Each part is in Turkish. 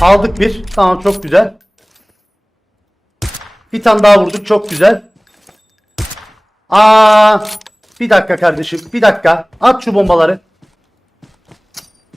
Aldık bir. Tamam çok güzel. Bir tane daha vurduk çok güzel. Aa, bir dakika kardeşim. Bir dakika. At şu bombaları.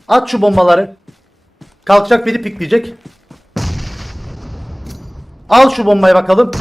At şu bombaları. Kalkacak biri pikleyecek. Al şu bombayı bakalım.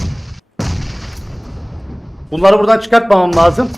Bunları buradan çıkartmamam lazım.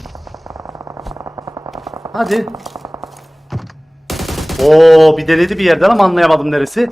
Hadi. Oo bir denedi bir yerden ama anlayamadım neresi.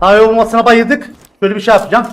Hava olmasına bayıldık. Böyle bir şey yapacağım.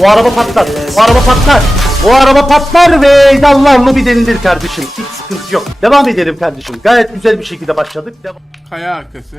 Bu araba patlar. Bu araba patlar. Bu araba patlar ve Allah'ımı bir denilir kardeşim. Hiç sıkıntı yok. Devam edelim kardeşim. Gayet güzel bir şekilde başladık. Devam. Kaya arkası.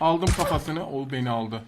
Aldım kafasını. O beni aldı.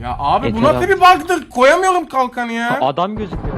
Ya abi bu Yeter nasıl abi. bir bug'dır? Koyamıyorum kalkanı ya. Adam gözüküyor.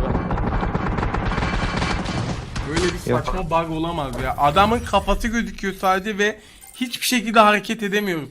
Böyle bir saçma bug olamaz ya. Adamın kafası gözüküyor sadece ve hiçbir şekilde hareket edemiyoruz.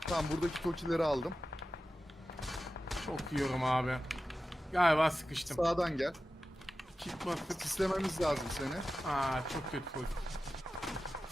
Tamam buradaki tokileri aldım. Çok yiyorum abi. Galiba sıkıştım. Sağdan gel. Kit basıp. Sislememiz lazım seni. Aa çok kötü pozisyon.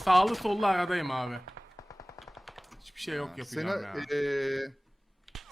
Sağlı sollu aradayım abi. Hiçbir şey yok Seni yapacağım ya. eee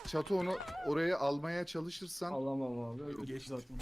çatı onu oraya almaya çalışırsan Alamam abi. Geçti. zaten.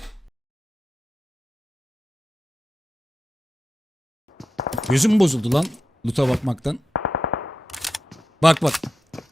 Gözüm bozuldu lan loot'a bakmaktan. Bak bak.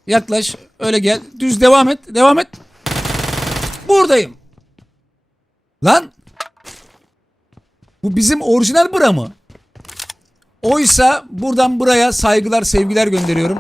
Yaklaş. Öyle gel. Düz devam et. Devam et. Buradayım. Lan. Bu bizim orijinal bura mı? Oysa buradan buraya saygılar sevgiler gönderiyorum.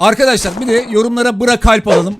Arkadaşlar bir de yorumlara bıra kalp alalım.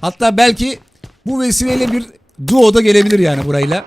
Hatta belki bu vesileyle bir duo da gelebilir yani burayla.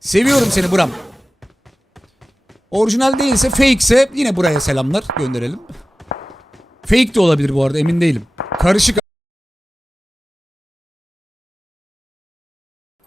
Seviyorum seni Buram. Orijinal değilse fake ise yine buraya selamlar gönderelim. Fake de olabilir bu arada emin değilim. Karışık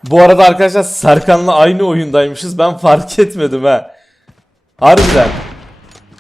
Bu arada arkadaşlar Serkan'la aynı oyundaymışız. Ben fark etmedim ha. Harbiden.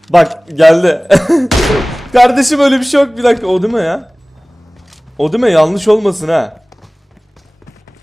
Bak geldi. Kardeşim öyle bir şey yok. Bir dakika o değil mi ya? O değil mi? Yanlış olmasın ha.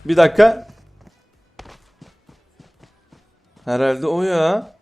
Bir dakika. Herhalde o ya.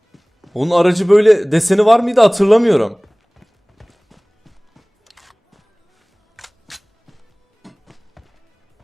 Onun aracı böyle deseni var mıydı hatırlamıyorum.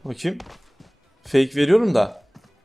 Bakayım. Fake veriyorum da.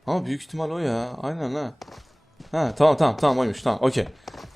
Ama büyük ihtimal o ya. Aynen ha. Ha tamam tamam tamam oymuş tamam okey.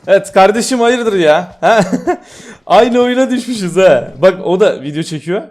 Evet kardeşim hayırdır ya. Ha? Aynı oyuna düşmüşüz ha. Bak o da video çekiyor.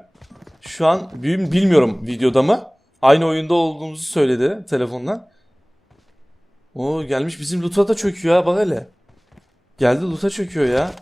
Şu an bilmiyorum videoda mı. Aynı oyunda olduğumuzu söyledi telefonla. O gelmiş bizim loot'a da çöküyor ha bak hele. Geldi loot'a çöküyor ya.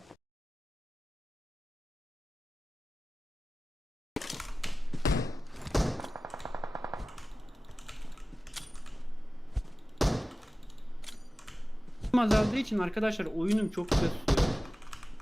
azaldığı için arkadaşlar oyunum çok.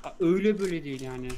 Ha, Öyle böyle değil yani.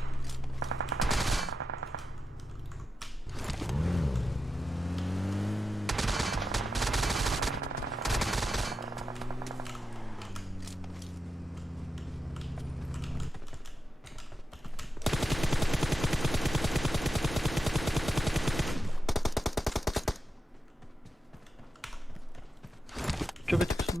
Az- Köpek tıkısın.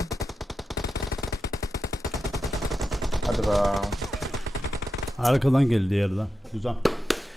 Arkadan geldi yerden. Güzel.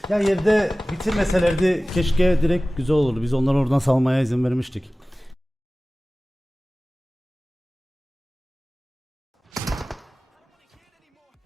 Ya yerde bitirmeselerdi keşke direkt güzel olurdu. Biz onları oradan salmaya izin vermiştik.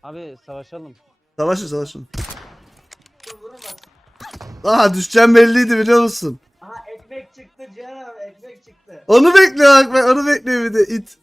Abi savaşalım. Savaşın savaşın. Aha düşeceğim belliydi biliyor musun? Çıktı Cihan abi ekmek çıktı. Onu bekliyor bak ben onu bekliyor bir de it.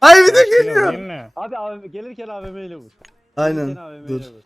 Ay bir de geliyor. Abi abi gelirken AVM ile vur. Aynen Gelirken AVM dur. vur.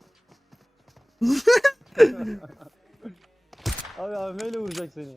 abi AVM ile vuracak seni.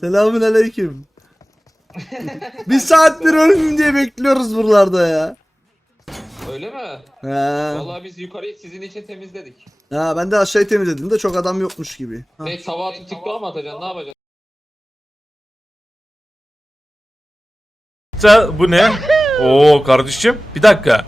Selamun aleyküm. bir saattir ölmeyeyim diye bekliyoruz buralarda ya. Öyle mi? Ha. Vallahi biz yukarıyı sizin için temizledik. ha ben de aşağıyı temizledim de çok adam yokmuş gibi. Ha. Ne tava atıp TikTok'a mı atacaksın? Ne yapacaksın? Bu ne? Oo kardeşim bir dakika.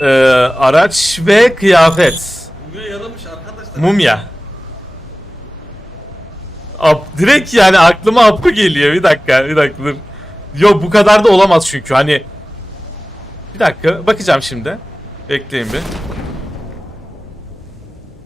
Ee, araç ve kıyafet. Mumya yaramış. Ap, direkt yani aklıma Apo geliyor. Bir dakika, bir dakika dur. Yok bu kadar da olamaz çünkü hani. Bir dakika bakacağım şimdi. Bekleyin bir.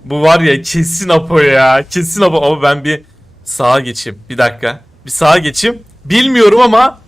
Bu var ya kesin Apo ya. Kesin Apo. Ama ben bir sağa geçeyim. Bir dakika. Bir sağa geçeyim. Bilmiyorum ama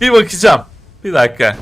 bir bakacağım. Bir dakika.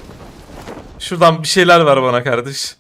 Şuradan bir şeyler ver bana kardeş.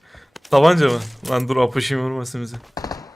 Tabanca mı? Lan dur şimdi vurmasın bizi.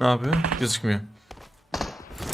Ne yapıyor? Gözükmüyor.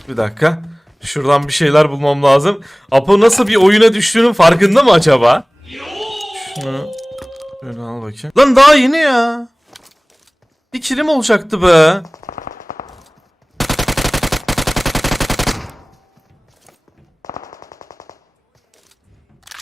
Bir dakika. Şuradan bir şeyler bulmam lazım. Apo nasıl bir oyuna düştüğünün farkında mı acaba? Şunu şöyle al bakayım. Lan daha yeni ya. Bir kilim olacaktı be.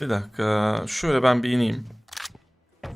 Bir dakika. Şöyle ben bir ineyim.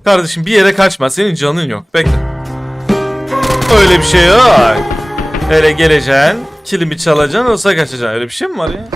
Kardeşim bir yere kaçma. Senin canın yok. Bekle. Öyle bir şey yok. Öyle geleceksin. Kilimi çalacaksın. Olsa kaçacaksın. Öyle bir şey mi var ya?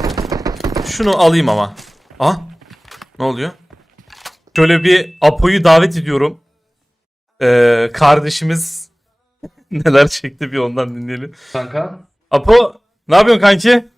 Şunu alayım ama. Ah. Ne oluyor? Şöyle bir Apo'yu davet ediyorum. Ee, kardeşimiz neler çekti bir ondan dinleyelim. Kanka. Apo ne yapıyorsun kanki?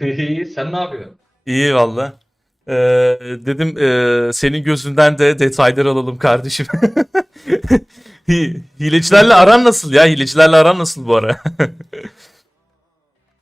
İyi sen ne yapıyorsun? İyi valla. Ee, dedim ee, senin gözünden de detaylar alalım kardeşim. Hi- Hilecilerle aran nasıl ya? Hilecilerle aran nasıl bu ara?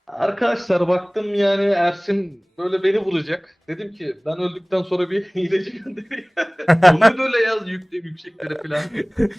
Arkadaşlar baktım yani Ersin böyle beni vuracak. Dedim ki ben öldükten sonra bir hileci göndereyim. Onu da öyle yaz yükle yükseklere falan.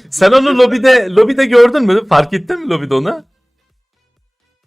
Sen onu lobide lobide gördün mü? Fark ettin mi lobide onu?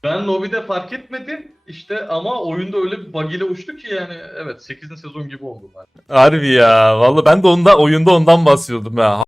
Ben lobide fark etmedim işte ama oyunda öyle bir bug ile uçtu ki yani evet 8. sezon gibi oldu ben. Harbi ya. Valla ben de onda oyunda ondan bahsediyordum ya.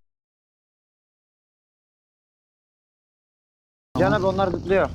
Can abi onlar zıplıyor.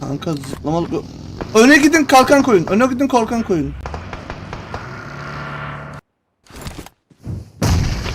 Kanka zıplamalık yok. Öne gidin kalkan koyun. Öne gidin kalkan koyun.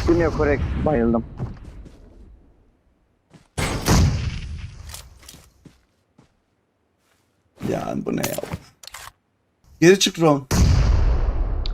Bilmiyor korek. Bayıldım. Ya bu ne ya? Geri çık Ron.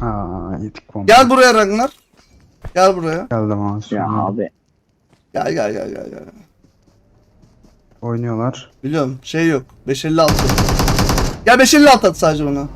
Aa yedik bomba. Gel buraya Ragnar. Gel buraya. Geldim abi. Ya abi. Gel gel gel gel gel. Oynuyorlar. Biliyorum şey yok. 556. Gel 556 at sadece bana.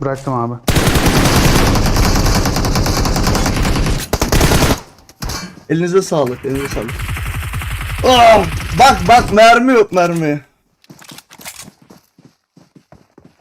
Bıraktım abi. Elinize sağlık. Elinize sağlık. Ah, bak bak mermi yok mermi.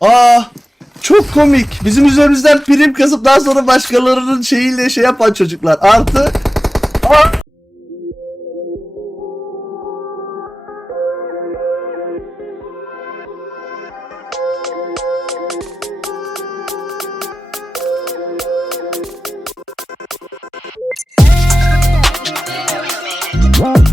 Aa çok komik. Bizim üzerimizden prim kasıp daha sonra başkalarının şeyiyle şey yapan çocuklar. Artı Aa,